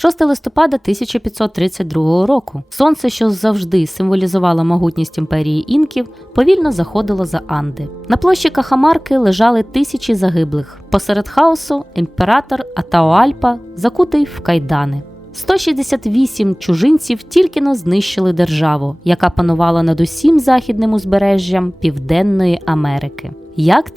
6 листопада 1532 року. Сонце, що завжди символізувало могутність імперії інків, повільно заходило за Анди. На площі Кахамарки лежали тисячі загиблих. Посеред хаосу імператор Атаоальпа закутий в кайдани. 168 чужинців тільки но знищили державу, яка панувала над усім західним узбережжям Південної Америки. Як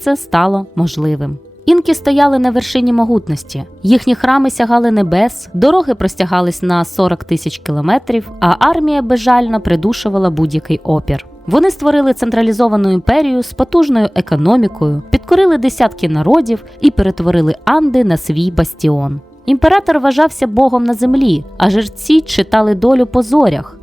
це стало можливим? Інки стояли на вершині могутності, їхні храми сягали небес, дороги простягались на 40 тисяч кілометрів, а армія безжально придушувала будь-який опір. Вони створили централізовану імперію з потужною економікою, підкорили десятки народів і перетворили Анди на свій бастіон. Імператор вважався богом на землі, а жерці читали долю по зорях.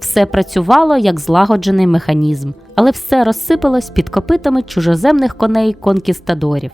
Все працювало як злагоджений механізм, але все розсипалось під копитами чужоземних коней конкістадорів.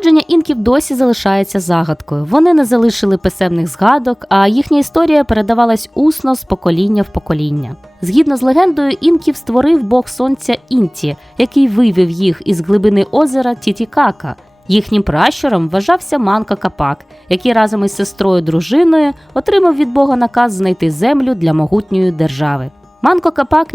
Походження інків досі залишається загадкою. Вони не залишили писемних згадок, а їхня історія передавалась усно з покоління в покоління. Згідно з легендою, інків створив бог сонця Інті, який вивів їх із глибини озера Тітікака. Їхнім пращуром вважався Манка Капак, який разом із сестрою дружиною отримав від Бога наказ знайти землю для могутньої держави. Манко Капак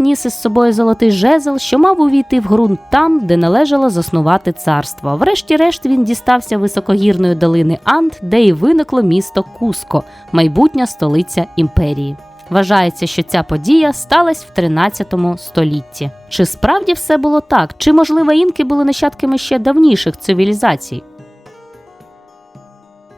ніс із собою золотий жезл, що мав увійти в ґрунт там, де належало заснувати царство. Врешті-решт він дістався високогірної долини Анд, де і виникло місто Куско, майбутня столиця імперії. Вважається, що ця подія сталася в 13 столітті. Чи справді все було так? Чи можливо інки були нащадками ще давніших цивілізацій?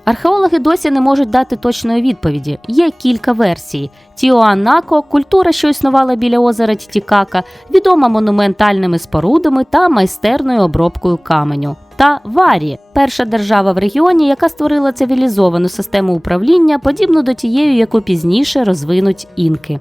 Археологи досі не можуть дати точної відповіді. Є кілька версій: Тіоанако, культура, що існувала біля озера Тітікака, відома монументальними спорудами та майстерною обробкою каменю. Та Варі перша держава в регіоні, яка створила цивілізовану систему управління, подібну до тієї, яку пізніше розвинуть інки.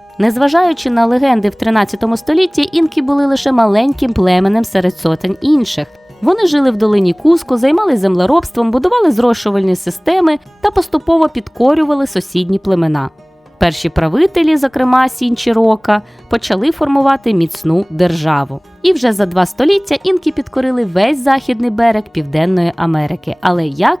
Незважаючи на легенди в 13 столітті, інки були лише маленьким племенем серед сотень інших. Вони жили в долині Куско, займалися землеробством, будували зрошувальні системи та поступово підкорювали сусідні племена. Перші правителі, зокрема Сінчірока, почали формувати міцну державу. І вже за два століття інки підкорили весь західний берег Південної Америки. Але як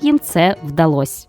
їм це вдалося?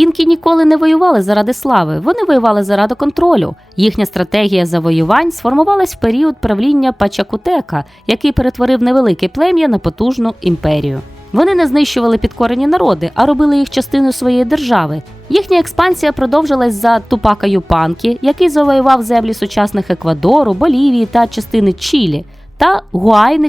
Інки ніколи не воювали заради слави, вони воювали заради контролю. Їхня стратегія завоювань сформувалась в період правління Пачакутека, який перетворив невелике плем'я на потужну імперію. Вони не знищували підкорені народи, а робили їх частиною своєї держави. Їхня експансія продовжилась за Тупака Юпанки, який завоював землі сучасних Еквадору, Болівії та частини Чилі, та Гуайни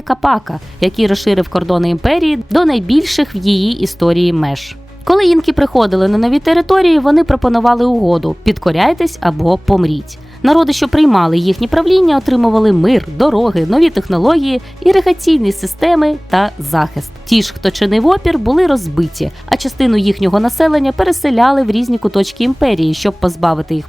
Капака, який розширив кордони імперії до найбільших в її історії меж. Коли інки приходили на нові території, вони пропонували угоду: підкоряйтесь або помріть. Народи, що приймали їхні правління, отримували мир, дороги, нові технології, іригаційні системи та захист. Ті ж, хто чинив опір, були розбиті, а частину їхнього населення переселяли в різні куточки імперії, щоб позбавити їх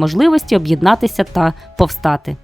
можливості об'єднатися та повстати.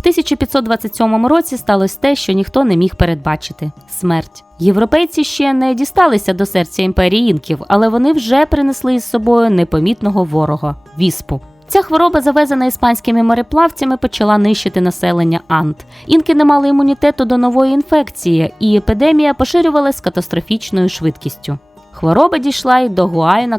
В 1527 році сталося те, що ніхто не міг передбачити смерть. Європейці ще не дісталися до серця імперії інків, але вони вже принесли із собою непомітного ворога віспу. Ця хвороба, завезена іспанськими мореплавцями, почала нищити населення Анд. Інки не мали імунітету до нової інфекції, і епідемія поширювалася з катастрофічною швидкістю. Хвороба дійшла й до Гуайна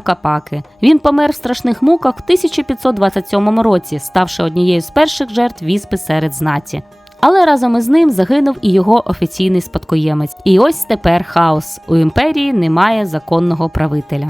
Капаки. Він помер в страшних муках в 1527 році, ставши однією з перших жертв віспи серед знаті. Але разом із ним загинув і його офіційний спадкоємець. І ось тепер хаос. У імперії немає законного правителя.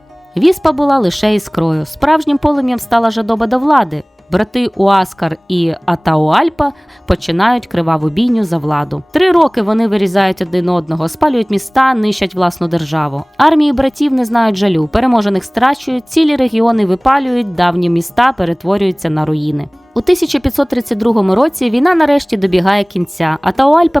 Віспа була лише іскрою. Справжнім полум'ям стала жадоба до влади. Брати Уаскар і Атауальпа починають криваву бійню за владу. Три роки вони вирізають один одного, спалюють міста, нищать власну державу. Армії братів не знають жалю, переможених страчують, цілі регіони випалюють, давні міста перетворюються на руїни. У 1532 році війна нарешті добігає кінця. Атауальпа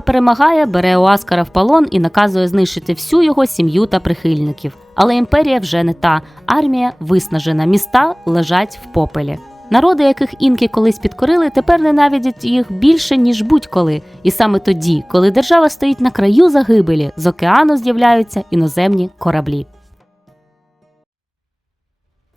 перемагає, бере Уаскара в полон і наказує знищити всю його сім'ю та прихильників. Але імперія вже не та. Армія виснажена, міста лежать в попелі. Народи, яких інки колись підкорили, тепер ненавидять їх більше ніж будь-коли. І саме тоді, коли держава стоїть на краю загибелі, з океану з'являються іноземні кораблі.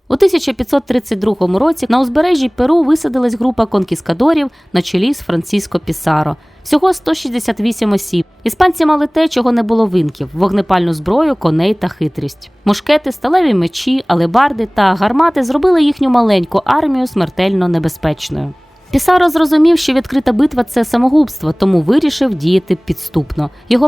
У 1532 році на узбережжі Перу висадилась група конкіскадорів на чолі з Франциско Пісаро. Всього 168 осіб. Іспанці мали те, чого не було в інків – вогнепальну зброю, коней та хитрість. Мушкети, сталеві мечі, алебарди та гармати зробили їхню маленьку армію смертельно небезпечною. Пісаро зрозумів, що відкрита битва це самогубство, тому вирішив діяти підступно. Його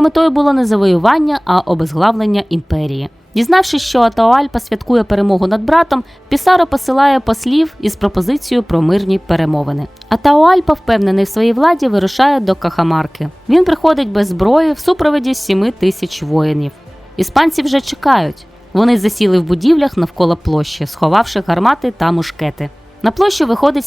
метою було не завоювання, а обезглавлення імперії. Дізнавшись, що Атауальпа святкує перемогу над братом, Пісаро посилає послів із пропозицією про мирні перемовини. Атауальпа, впевнений в своїй владі, вирушає до Кахамарки. Він приходить без зброї в супроводі 7 тисяч воїнів. Іспанці вже чекають. Вони засіли в будівлях навколо площі, сховавши гармати та мушкети. На площу виходить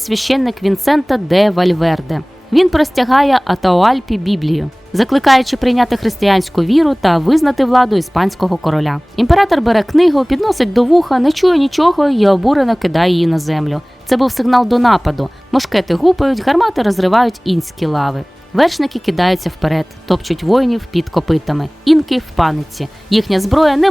священник Вінсента де Вальверде. Він простягає Атауальпі Біблію, закликаючи прийняти християнську віру та визнати владу іспанського короля. Імператор бере книгу, підносить до вуха, не чує нічого і обурено кидає її на землю. Це був сигнал до нападу. Мушкети гупають, гармати розривають інські лави. Вершники кидаються вперед, топчуть воїнів під копитами. Інки в паниці. Їхня зброя не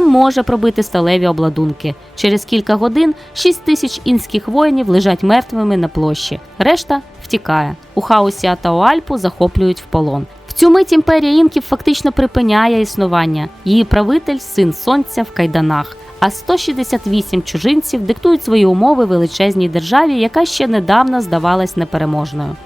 може пробити сталеві обладунки. Через кілька годин 6 тисяч інських воїнів лежать мертвими на площі. Решта втікає. У хаосі Атауальпу захоплюють в полон. В цю мить імперія інків фактично припиняє існування. Її правитель син сонця в кайданах. А 168 чужинців диктують свої умови величезній державі, яка ще недавно здавалась непереможною.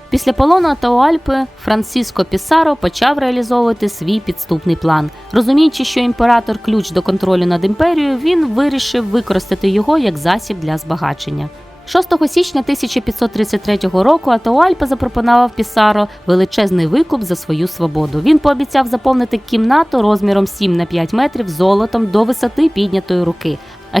Після полону Атауальпи Франциско Пісаро почав реалізовувати свій підступний план. Розуміючи, що імператор ключ до контролю над імперією, він вирішив використати його як засіб для збагачення. 6 січня 1533 року Атауальпа запропонував Пісаро величезний викуп за свою свободу. Він пообіцяв заповнити кімнату розміром 7 на 5 метрів золотом до висоти піднятої руки, а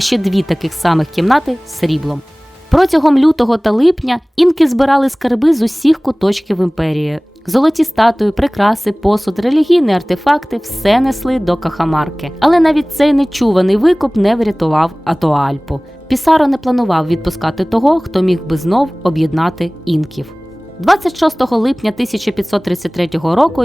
ще дві таких самих кімнати сріблом. Протягом лютого та липня інки збирали скарби з усіх куточків імперії. Золоті статуї, прикраси, посуд, релігійні артефакти все несли до Кахамарки. Але навіть цей нечуваний викуп не врятував Атоальпу. Пісаро не планував відпускати того, хто міг би знов об'єднати інків. 26 липня 1533 року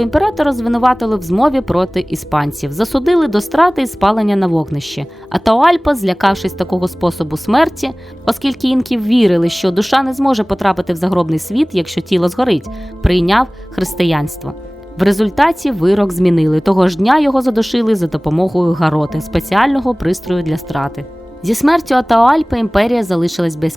імператора звинуватили в змові проти іспанців, засудили до страти і спалення на вогнищі. А Таоальпа, злякавшись такого способу смерті, оскільки інків вірили, що душа не зможе потрапити в загробний світ, якщо тіло згорить, прийняв християнство. В результаті вирок змінили. Того ж дня його задушили за допомогою гароти, спеціального пристрою для страти. Зі смертю Атаальпа імперія залишилась без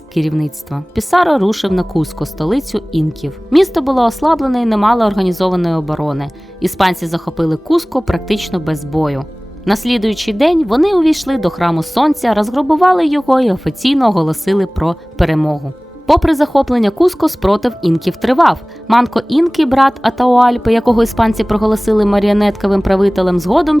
керівництва. Пісаро рушив на Куско, столицю інків. Місто було ослаблене і не мало організованої оборони. Іспанці захопили Куско практично без бою. На слідуючий день вони увійшли до храму сонця, розграбували його і офіційно оголосили про перемогу. Попри захоплення Куско, спротив інків тривав. Манко Інкі, брат Атауальпи, якого іспанці проголосили маріонетковим правителем, згодом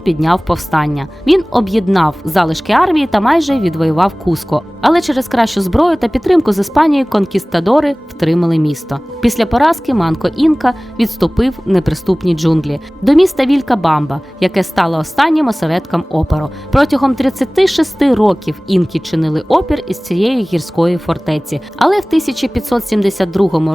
підняв повстання. Він об'єднав залишки армії та майже відвоював Куско. Але через кращу зброю та підтримку з Іспанії конкістадори втримали місто. Після поразки Манко Інка відступив в неприступні джунглі до міста Вілька Бамба, яке стало останнім осередком опору. Протягом 36 років інки чинили опір із цієї гірської фортеці. Але в 1572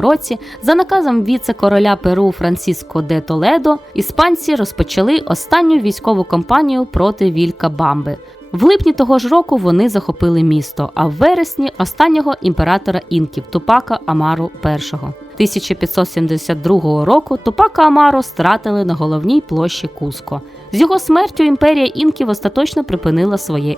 році, за наказом віце-короля Перу Франциско де Толедо, іспанці розпочали останню військову кампанію проти Вілька Бамби. В липні того ж року вони захопили місто, а в вересні останнього імператора інків Тупака Амару І. 1572 року Тупака Амару стратили на головній площі Куско. З його смертю імперія інків остаточно припинила своє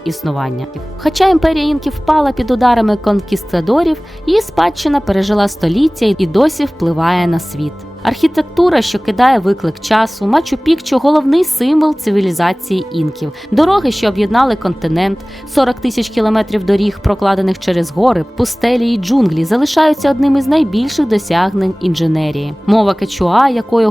існування. Хоча імперія інків впала під ударами конкістадорів, її спадщина пережила століття і досі впливає на світ. Архітектура, що кидає виклик часу, Мачу Пікчу – головний символ цивілізації інків, дороги, що об'єднали континент, 40 тисяч кілометрів доріг, прокладених через гори, пустелі і джунглі, залишаються одним із найбільших досягнень інженерії. Мова кечуа, якою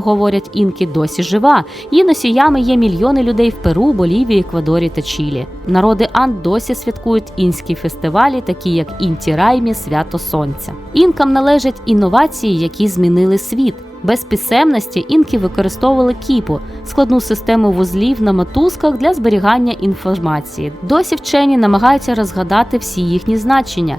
говорять інки, досі жива. Її носіями є мільйони людей в Перу, Болівії, Еквадорі та Чилі. Народи Анд досі святкують інські фестивалі, такі як Інті Раймі, Свято Сонця. Інкам належать інновації, які змінили світ. Без писемності інки використовували кіпу складну систему вузлів на мотузках для зберігання інформації. Досі вчені намагаються розгадати всі їхні значення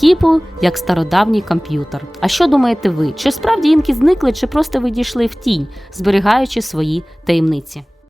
кіпу як стародавній комп'ютер. А що думаєте ви? Чи справді інки зникли, чи просто відійшли в тінь, зберігаючи свої таємниці?